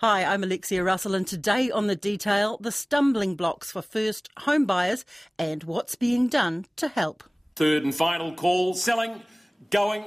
Hi, I'm Alexia Russell, and today on The Detail, the stumbling blocks for first home buyers and what's being done to help. Third and final call selling, going,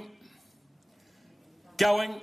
going.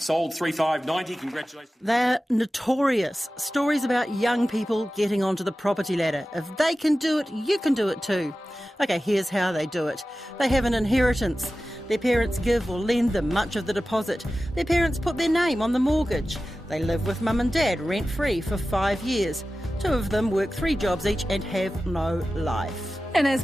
Sold 3590. Congratulations. They're notorious. Stories about young people getting onto the property ladder. If they can do it, you can do it too. Okay, here's how they do it they have an inheritance. Their parents give or lend them much of the deposit. Their parents put their name on the mortgage. They live with mum and dad rent free for five years. Two of them work three jobs each and have no life. And as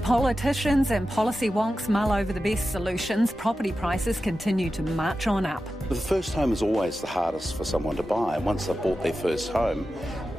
politicians and policy wonks mull over the best solutions, property prices continue to march on up. The first home is always the hardest for someone to buy. And once they've bought their first home,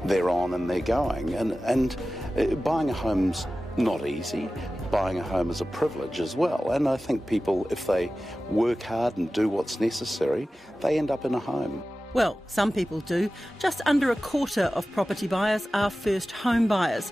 they're on and they're going. And, and uh, buying a home's not easy. Buying a home is a privilege as well. And I think people, if they work hard and do what's necessary, they end up in a home. Well, some people do. Just under a quarter of property buyers are first home buyers.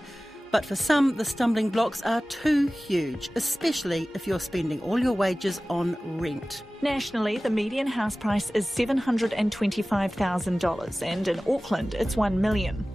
But for some, the stumbling blocks are too huge, especially if you're spending all your wages on rent. Nationally, the median house price is $725,000 and in Auckland it's 1 million.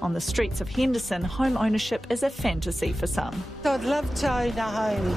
On the streets of Henderson, home ownership is a fantasy for some. I'd love to own a home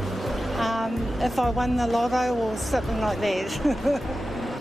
um, if I won the lotto or something like that.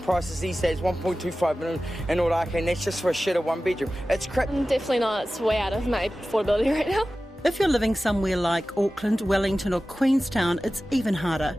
prices these days 1.25 million in Ōrākei, and that's just for a shed of one bedroom. It's crap. Definitely not. It's way out of my affordability right now. If you're living somewhere like Auckland, Wellington, or Queenstown, it's even harder.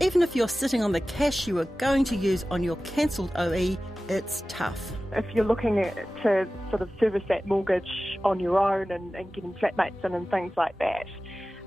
Even if you're sitting on the cash you are going to use on your cancelled OE, it's tough. If you're looking to sort of service that mortgage on your own and, and getting flatmates in and things like that,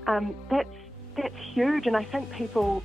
um, that's that's huge. And I think people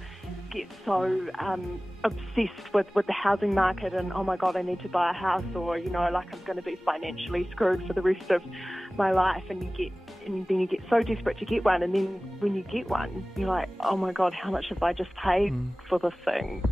get so um, obsessed with, with the housing market and oh my god, I need to buy a house, or you know, like I'm going to be financially screwed for the rest of my life, and you get and then you get so desperate to get one, and then when you get one, you're like, oh my god, how much have I just paid mm. for this thing?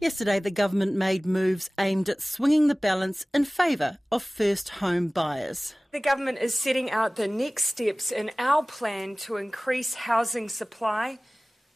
Yesterday, the government made moves aimed at swinging the balance in favour of first home buyers. The government is setting out the next steps in our plan to increase housing supply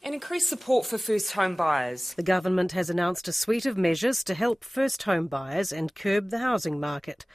and increase support for first home buyers. The government has announced a suite of measures to help first home buyers and curb the housing market,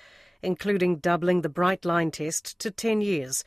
including doubling the Bright Line test to 10 years.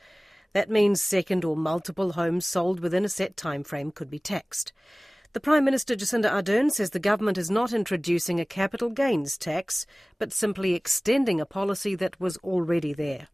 That means second or multiple homes sold within a set time frame could be taxed. The Prime Minister Jacinda Ardern says the government is not introducing a capital gains tax, but simply extending a policy that was already there.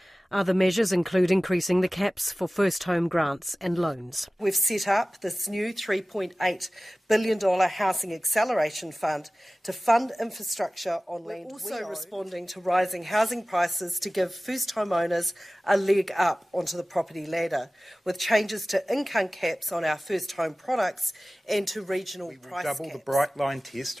Other measures include increasing the caps for first home grants and loans. We've set up this new $3.8 billion housing acceleration fund to fund infrastructure on land. We're land. also responding to rising housing prices to give first home owners a leg up onto the property ladder, with changes to income caps on our first home products and to regional we will double caps. the Bright Line test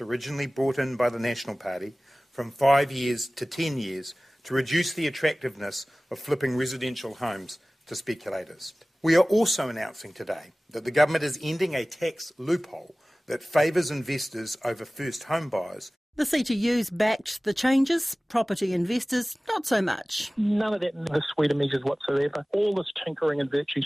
originally brought in by the National Party from five years to ten years to reduce the attractiveness of flipping residential homes to speculators. We are also announcing today that the government is ending a tax loophole that favours investors over first home buyers. The CTU's backed the changes, property investors not so much. None of that in the suite of measures whatsoever. All this tinkering and virtue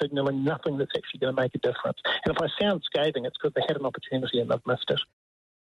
signalling, nothing that's actually going to make a difference. And if I sound scathing, it's because they had an opportunity and they've missed it.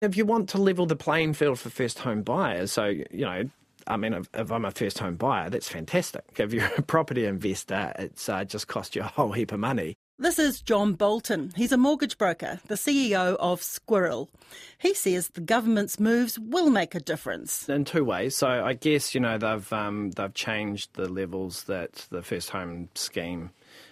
If you want to level the playing field for first home buyers, so, you know, I mean, if, if, I'm a first home buyer, that's fantastic. If you're a property investor, it's uh, just cost you a whole heap of money. This is John Bolton. He's a mortgage broker, the CEO of Squirrel. He says the government's moves will make a difference in two ways. So I guess you know they've um, they've changed the levels that the first home scheme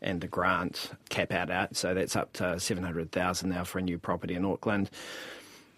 and the grant cap out at. So that's up to seven hundred thousand now for a new property in Auckland.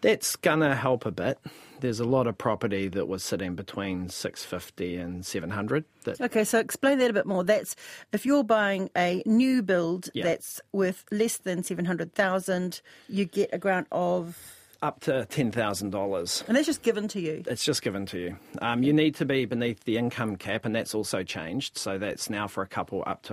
That's gonna help a bit there's a lot of property that was sitting between 650 and 700 that okay so explain that a bit more that's if you're buying a new build yeah. that's worth less than 700,000 you get a grant of up to $10,000. And that's just given to you? It's just given to you. Um, you need to be beneath the income cap, and that's also changed. So that's now for a couple up to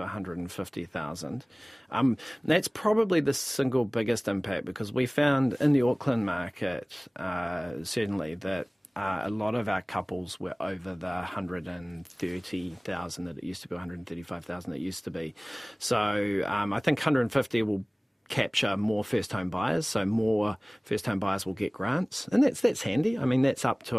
150000 um, That's probably the single biggest impact because we found in the Auckland market, uh, certainly, that uh, a lot of our couples were over the 130,000 that it used to be, 135,000 it used to be. So um, I think 150 will capture more first home buyers, so more first home buyers will get grants, and that's that's handy. I mean, that's up to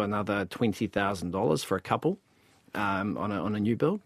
another twenty thousand dollars for a couple um, on a on a new build.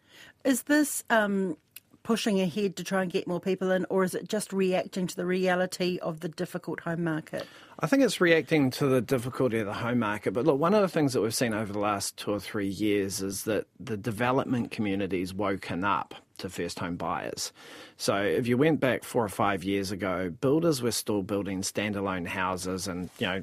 Is this um, pushing ahead to try and get more people in, or is it just reacting to the reality of the difficult home market? I think it's reacting to the difficulty of the home market. But look, one of the things that we've seen over the last two or three years is that the development community's woken up to first home buyers. So if you went back four or five years ago, builders were still building standalone houses and, you know,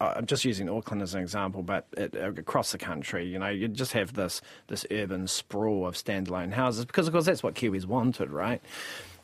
I'm just using Auckland as an example, but it, across the country, you know, you just have this this urban sprawl of standalone houses because, of course, that's what Kiwis wanted, right?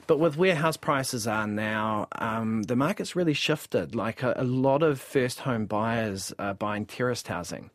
But with where house prices are now, um, the market's really shifted. Like a, a, lot of first home buyers are buying terraced housing,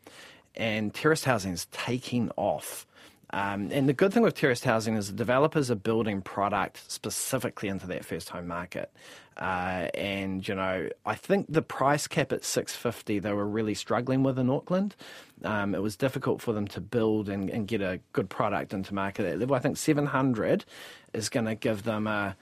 and terraced housing is taking off. Um, and the good thing with terraced housing is the developers are building product specifically into that first home market. Uh, and you know, I think the price cap at 650 they were really struggling with in Auckland. Um, it was difficult for them to build and, and, get a good product into market at that level. I think 700 is going to give them a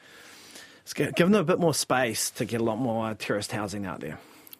give them a bit more space to get a lot more terraced housing out there.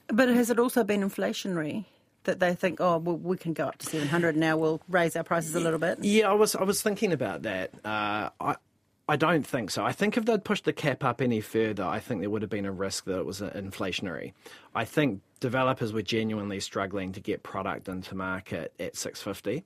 But has it also been inflationary? That they think, oh, well, we can go up to 700 now, we'll raise our prices a little bit? Yeah, I was I was thinking about that. Uh, I, I don't think so. I think if they'd pushed the cap up any further, I think there would have been a risk that it was inflationary. I think developers were genuinely struggling to get product into market at 650.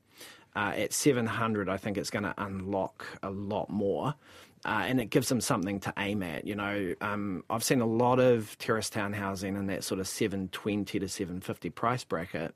Uh, at 700, I think it's going to unlock a lot more. Uh, and it gives them something to aim at. You know, um, I've seen a lot of terrace town housing in that sort of 720 to 750 price bracket.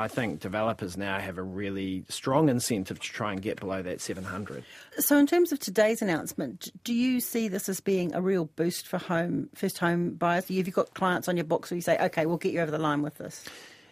I think developers now have a really strong incentive to try and get below that 700. So, in terms of today's announcement, do you see this as being a real boost for home first home buyers? Have you got clients on your books where you say, "Okay, we'll get you over the line with this"?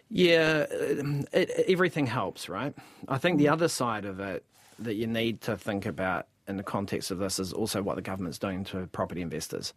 Yeah, it, everything helps, right? I think the mm. other side of it that you need to think about in the context of this is also what the government's doing to property investors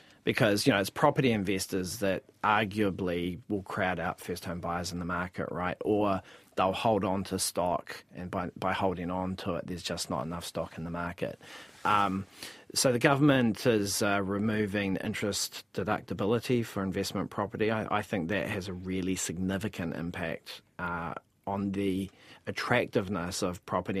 because you know it's property investors that arguably will crowd out first home buyers in the market, right? Or they'll hold on to stock, and by by holding on to it, there's just not enough stock in the market. Um, so the government is uh, removing interest deductibility for investment property. I, I, think that has a really significant impact uh, on the attractiveness of property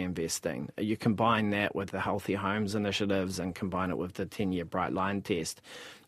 investing. You combine that with the Healthy Homes initiatives and combine it with the 10 year Bright Line test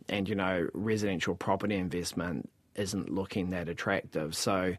and you know residential property investment isn't looking that attractive. So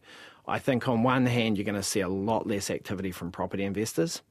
I think on one hand you're going to see a lot less activity from property investors.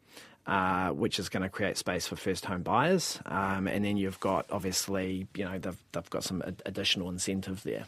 Uh, which is going to create space for first home buyers. Um, and then you've got, obviously, you know, they've, they've got some ad- additional incentive there.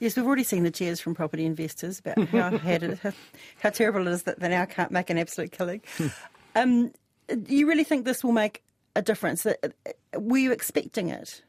Yes, we've already seen the cheers from property investors about how, it, how, how, terrible it is that they now can't make an absolute killing. um, do you really think this will make a difference? Were you expecting it?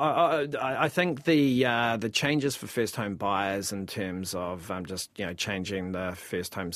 I, I, think the uh, the changes for first home buyers in terms of um, just you know changing the first home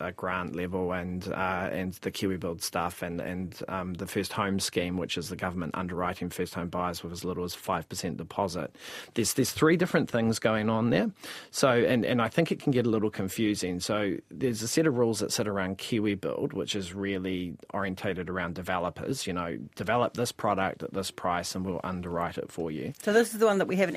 uh, grant level and uh, and the Kiwi Build stuff and and um, the first home scheme, which is the government underwriting first home buyers with as little as five percent deposit. There's there's three different things going on there. So and and I think it can get a little confusing. So there's a set of rules that sit around Kiwi Build, which is really orientated around developers. You know, develop this product at this price, and we'll underwrite it for you. So this is the one that we haven't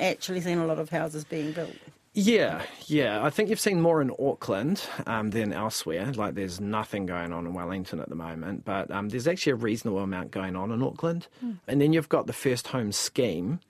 actually seen a lot of houses being built. Yeah, yeah. I think you've seen more in Auckland um, than elsewhere. Like, there's nothing going on in Wellington at the moment, but um, there's actually a reasonable amount going on in Auckland. Mm. And then you've got the first home scheme.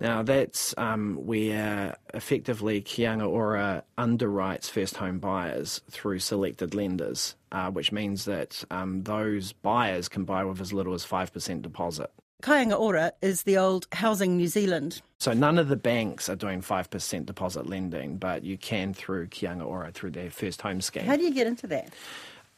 Now, that's um, where effectively Kāinga Ora underwrites first home buyers through selected lenders, uh, which means that um, those buyers can buy with as little as 5% deposit. Kāinga Ora is the old Housing New Zealand. So none of the banks are doing 5% deposit lending, but you can through Kāinga Ora through their first home scheme. How do you get into that?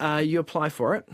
Uh, you apply for it.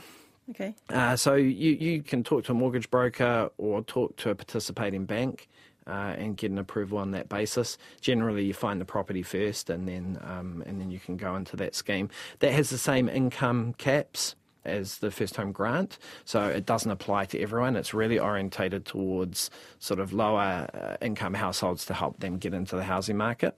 Okay. Uh, so you, you can talk to a mortgage broker or talk to a participating bank. Uh, and get an approval on that basis. Generally, you find the property first, and then um, and then you can go into that scheme. That has the same income caps as the first home grant. So it doesn't apply to everyone. It's really orientated towards sort of lower uh, income households to help them get into the housing market.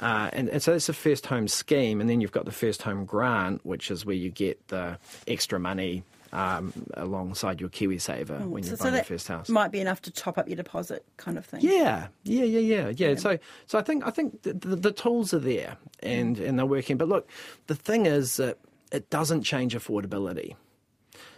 Uh, and, and, so it's a first home scheme, and then you've got the first home grant, which is where you get the extra money um, alongside your KiwiSaver Mm, when you're so, so buying your first house. might be enough to top up your deposit, kind of thing. Yeah, yeah, yeah, yeah, yeah. So, so I think I think the, the, the tools are there and and they're working. But look, the thing is that it doesn't change affordability.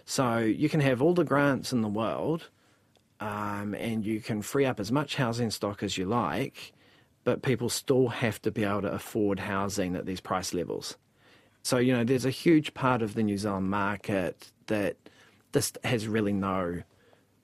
So you can have all the grants in the world, um, and you can free up as much housing stock as you like, but people still have to be able to afford housing at these price levels. So you know, there's a huge part of the New Zealand market that this has really no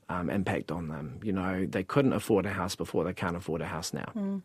um, impact on them. You know, they couldn't afford a house before; they can't afford a house now. Mm.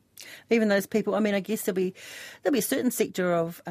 Even those people, I mean, I guess there'll be there'll be a certain sector of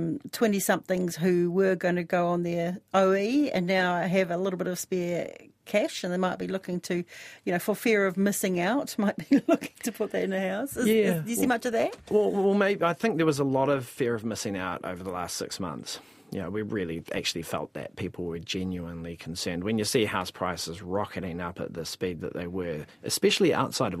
twenty somethings who were going to go on their OE and now have a little bit of spare cash, and they might be looking to, you know, for fear of missing out, might be looking to put that in a house. Is, Yeah, is- do you see well- much of that? Well, well, maybe I think there was a lot of fear of missing out over the last six months. Know, we really actually felt that people were genuinely concerned. When you see house prices rocketing up at the speed that they were, especially outside of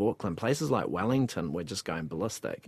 Auckland, places like Wellington were just going ballistic.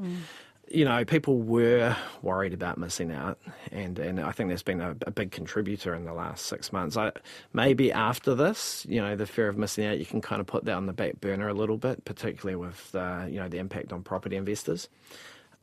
You know, people were worried about missing out, and, and I think that's been a, a big contributor in the last six months. I, maybe after this, you know, the fear of missing out, you can kind of put that on the back burner a little bit, particularly with uh, you know the impact on property investors.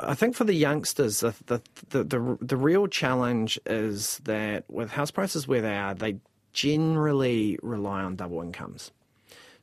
I think for the youngsters, the, the the the real challenge is that with house prices where they are, they generally rely on double incomes.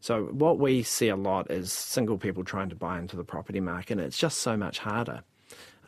So what we see a lot is single people trying to buy into the property market, and it's just so much harder.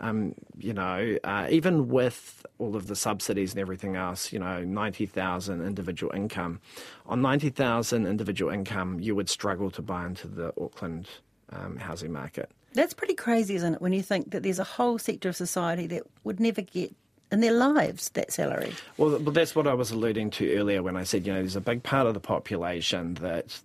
Um, you know, uh, even with all of the subsidies and everything else, you know, 90,000 individual income. On 90,000 individual income, you would struggle to buy into the Auckland um, housing market. That's pretty crazy, isn't it? When you think that there's a whole sector of society that would never get in their lives that salary. Well, but that's what I was alluding to earlier when I said, you know, there's a big part of the population that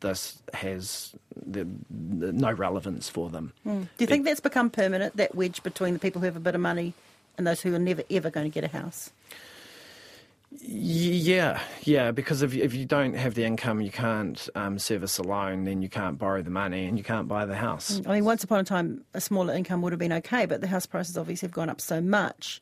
this has the, the, no relevance for them. Mm. Do you think that's become permanent, that wedge between the people who have a bit of money and those who are never ever going to get a house? Yeah, yeah, because if you, if you don't have the income, you can't um, service a loan, then you can't borrow the money and you can't buy the house. I mean, once upon a time, a smaller income would have been okay, but the house prices obviously have gone up so much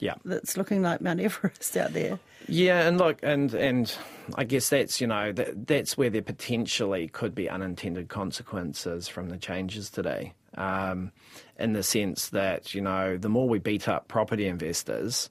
Yeah. that it's looking like Mount Everest out there. Yeah, and look, and and I guess that's you know that that's where there potentially could be unintended consequences from the changes today, um, in the sense that you know the more we beat up property investors,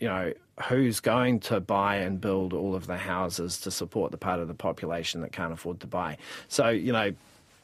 you know who's going to buy and build all of the houses to support the part of the population that can't afford to buy. So you know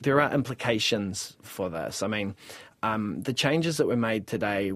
there are implications for this. I mean, um, the changes that were made today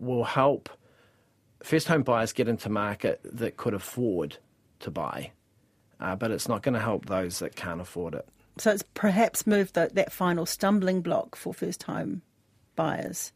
will help first home buyers get into market that could afford to buy, uh, but it's not going to help those that can't afford it. So it's perhaps moved the, that final stumbling block for first home buyers,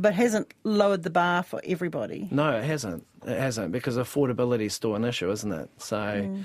but hasn't lowered the bar for everybody. No, it hasn't. It hasn't because affordability is still an issue, isn't it? So, mm.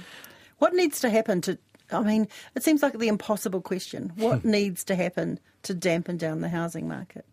What needs to happen to? I mean, it seems like the impossible question. What needs to happen to dampen down the housing market?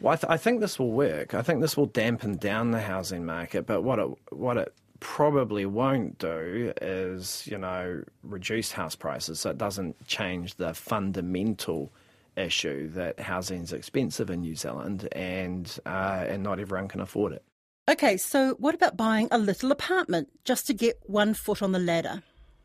well, I, th- I think this will work. I think this will dampen down the housing market, but what it what it probably won't do is you know reduce house prices. So it doesn't change the fundamental issue that housing is expensive in New Zealand and uh, and not everyone can afford it. Okay, so what about buying a little apartment just to get one foot on the ladder?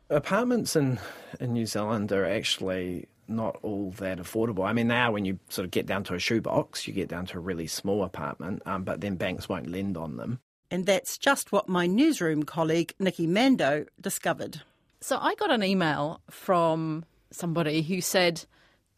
Apartments in in New Zealand are actually not all that affordable. I mean, now when you sort of get down to a shoebox, you get down to a really small apartment, um, but then banks won't lend on them. And that's just what my newsroom colleague Nikki Mandow discovered. So I got an email from somebody who said,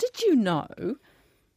Did you know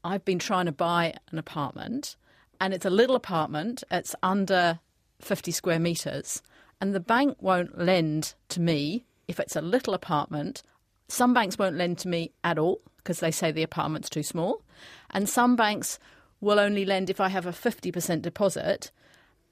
I've been trying to buy an apartment and it's a little apartment, it's under 50 square metres, and the bank won't lend to me if it's a little apartment. Some banks won't lend to me at all because they say the apartment's too small, and some banks will only lend if I have a 50% deposit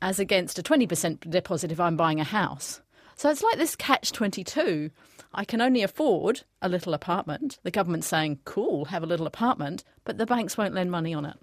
as against a 20% deposit if I'm buying a house. So it's like this catch 22. I can only afford a little apartment. The government's saying, cool, have a little apartment, but the banks won't lend money on it.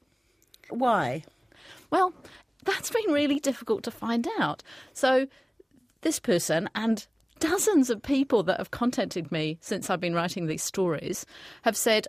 Why? Well, that's been really difficult to find out. So this person and dozens of people that have contacted me since I've been writing these stories have said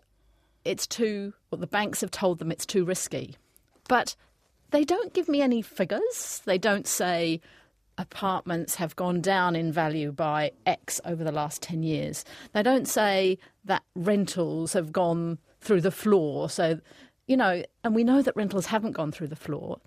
it's too, well, the banks have told them it's too risky. But they don't give me any figures. They don't say apartments have gone down in value by X over the last 10 years. They don't say that rentals have gone through the floor. So, you know, and we know that rentals haven't gone through the floor.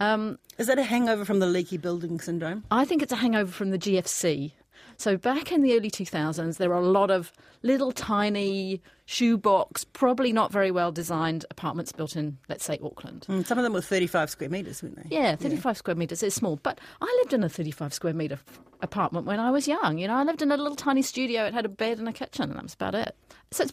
Um, Is that a hangover from the leaky building syndrome? I think it's a hangover from the GFC. So back in the early 2000s, there were a lot of little tiny shoebox, probably not very well designed apartments built in, let's say, Auckland. Mm, some of them were 35 square metres, weren't they? Yeah, 35 yeah. square metres is small. But I lived in a 35 square metre apartment when I was young. You know, I lived in a little tiny studio. It had a bed and a kitchen, and that was about it. So it's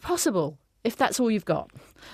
possible if that's all you've got.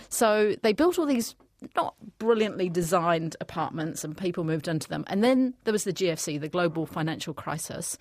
So they built all these not brilliantly designed apartments and people moved into them. And then there was the GFC, the global financial crisis.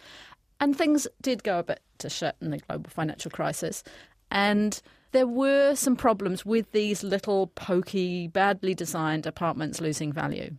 And things did go a bit to shit in the global financial crisis. And there were some problems with these little pokey, badly designed apartments losing value.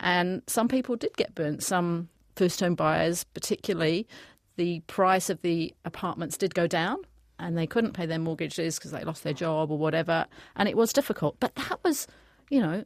And some people did get burnt. Some first home buyers, particularly, the price of the apartments did go down and they couldn't pay their mortgages because they lost their job or whatever. And it was difficult. But that was, you know,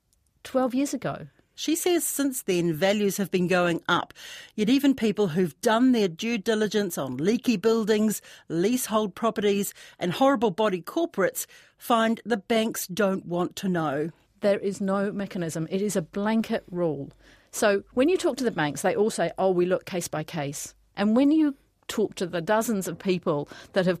12 years ago. She says since then values have been going up. Yet even people who've done their due diligence on leaky buildings, leasehold properties, and horrible body corporates find the banks don't want to know. There is no mechanism. It is a blanket rule. So when you talk to the banks, they all say, oh, we look case by case. And when you talk to the dozens of people that have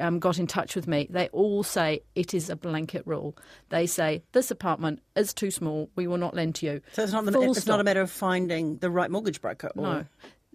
um, got in touch with me, they all say it is a blanket rule. They say this apartment is too small. We will not lend to you. So it's not the, it's not a matter of finding the right mortgage broker. Or... No.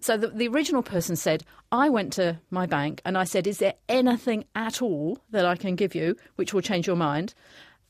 So the, the original person said, I went to my bank and I said, Is there anything at all that I can give you which will change your mind?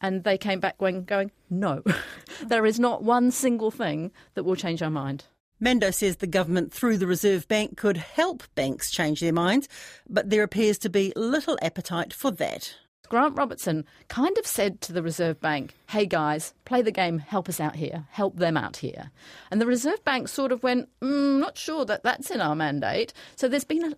And they came back going, going No, there is not one single thing that will change our mind. Mandow says the government, through the Reserve Bank, could help banks change their minds, but there appears to be little appetite for that. Grant Robertson kind of said to the Reserve Bank, hey guys, play the game, help us out here, help them out here. And the Reserve Bank sort of went, mm, not sure that that's in our mandate. So there's been a,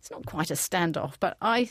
it's not quite a standoff, but I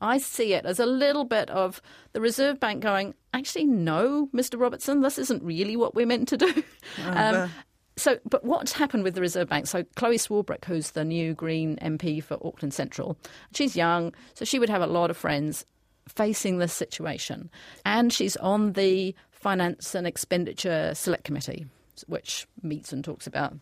I see it as a little bit of the Reserve Bank going, actually, no, Mr. Robertson, this isn't really what we're meant to do. Oh, um, so, but what's happened with the Reserve Bank? So, Chloe Swarbrick, who's the new Green MP for Auckland Central, she's young, so she would have a lot of friends facing this situation. And she's on the Finance and Expenditure Select Committee, which meets and talks about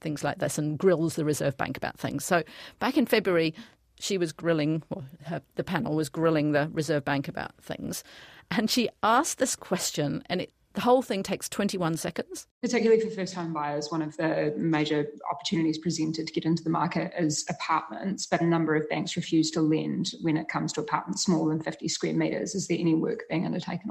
things like this and grills the Reserve Bank about things. So, back in February, she was grilling, well, her, the panel was grilling the Reserve Bank about things. And she asked this question, and it the whole thing takes 21 seconds. Particularly for first home buyers, one of the major opportunities presented to get into the market is apartments, but a number of banks refuse to lend when it comes to apartments smaller than 50 square metres. Is there any work being undertaken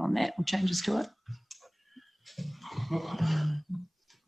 on that or changes to it?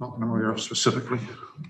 Not that I'm aware of specifically.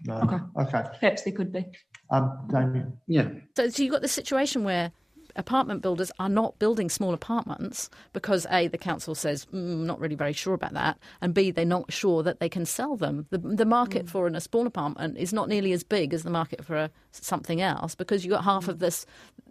No. Okay. Okay. Perhaps there could be. Um, Damien. Yeah. So, so you've got the situation where apartment builders are not building small apartments because A, the council says, mm, not really very sure about that, and B, they're not sure that they can sell them. The, the market mm. for an, a small apartment is not nearly as big as the market for a, something else because you've got half of this,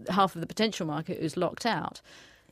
half of the potential market who's locked out.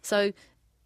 So,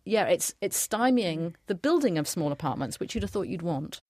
yeah, it's, it's stymieing the building of small apartments, which you'd have thought you'd want.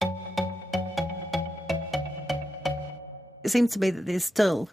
It seems to me that there's still,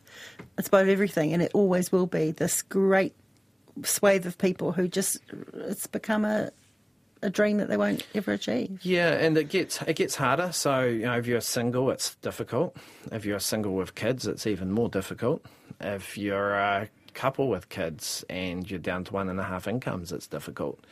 it's about everything, and it always will be, this great swathe of people who just it's become a a dream that they won't ever achieve. Yeah, and it gets it gets harder. So you know, if you're single, it's difficult. If you're single with kids, it's even more difficult. If you're a couple with kids and you're down to one and a half incomes, it's difficult.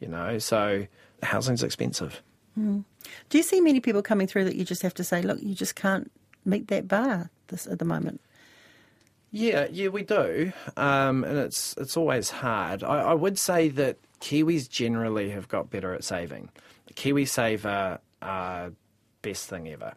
You know, so housing's expensive. Mm. Do you see many people coming through that you just have to say, look, you just can't meet that bar this at the moment? Yeah, yeah, we do, um, and it's it's always hard. I, I, would say that Kiwis generally have got better at saving. KiwiSaver, uh, best thing ever.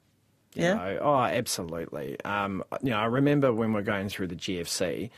You yeah. Know? Oh, absolutely. Um, you know, I remember when we are going through the GFC,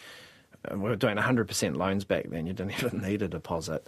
we were doing 100% loans back then. You didn't even need a deposit.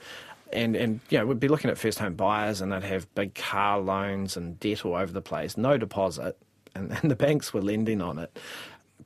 And, and you know, we'd be looking at first home buyers and they'd have big car loans and debt all over the place, no deposit, and, and the banks were lending on it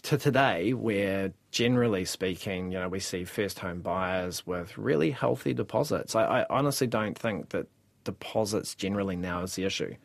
to today, where generally speaking, you know, we see first home buyers with really healthy deposits. I, I honestly don't think that deposits generally now is the issue.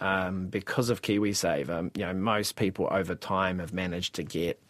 um, because of KiwiSaver, you know, most people over time have managed to get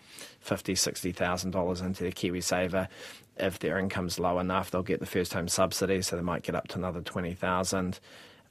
fifty, sixty thousand dollars into their KiwiSaver. If their income's low enough, they'll get the first home subsidy, so they might get up to another twenty thousand,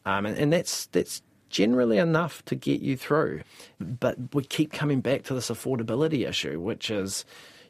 um, and, and that's that's generally enough to get you through. But we keep coming back to this affordability issue, which is,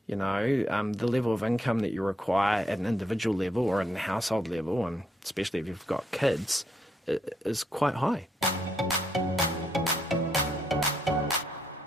you know, um, the level of income that you require at an individual level or at a household level, and especially if you've got kids, is quite high.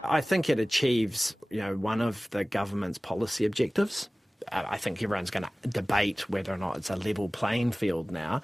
I think it achieves, you know, one of the government's policy objectives. I think everyone's going to debate whether or not it's a level playing field now.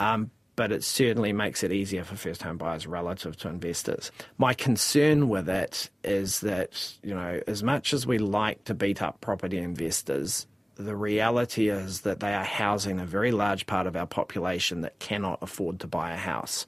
Um, but it certainly makes it easier for first home buyers relative to investors. My concern with it is that, you know, as much as we like to beat up property investors, the reality is that they are housing a very large part of our population that cannot afford to buy a house.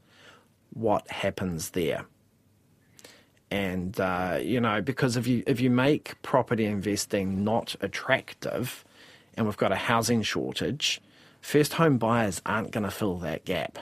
What happens there? And uh, you know, because if you if you make property investing not attractive, and we've got a housing shortage, first home buyers aren't going to fill that gap.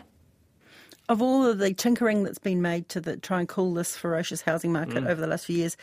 Of all of the tinkering that's been made to the, try and cool this ferocious housing market Mm. over the last few years,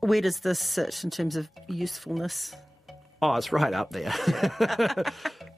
where does this sit in terms of usefulness? Oh, it's right up there.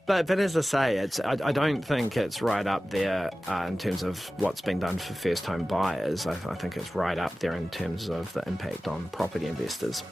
but but as I say, it's I, I don't think it's right up there uh, in terms of what's been done for first home buyers. I, I think it's right up there in terms of the impact on property investors.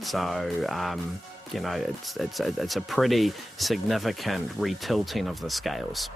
So. Um, you know, it's it's a, it's a pretty significant retilting of the scales.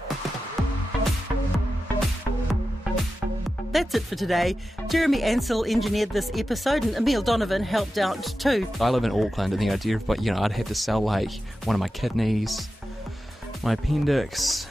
That's it for today. Jeremy Ansell engineered this episode and Emile Donovan helped out too. I live in Auckland, and the idea of, but you know, I'd have to sell like one of my kidneys, my appendix,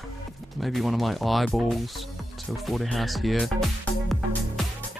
maybe one of my eyeballs to afford a house here.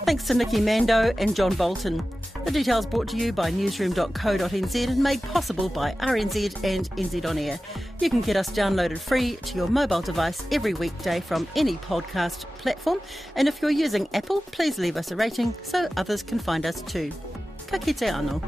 Thanks to Nikki Mandow and John Bolton. The Detail's brought to you by newsroom.co.nz and made possible by RNZ and NZ On Air. You can get us downloaded free to your mobile device every weekday from any podcast platform. And if you're using Apple, please leave us a rating so others can find us too. Ka kite anō.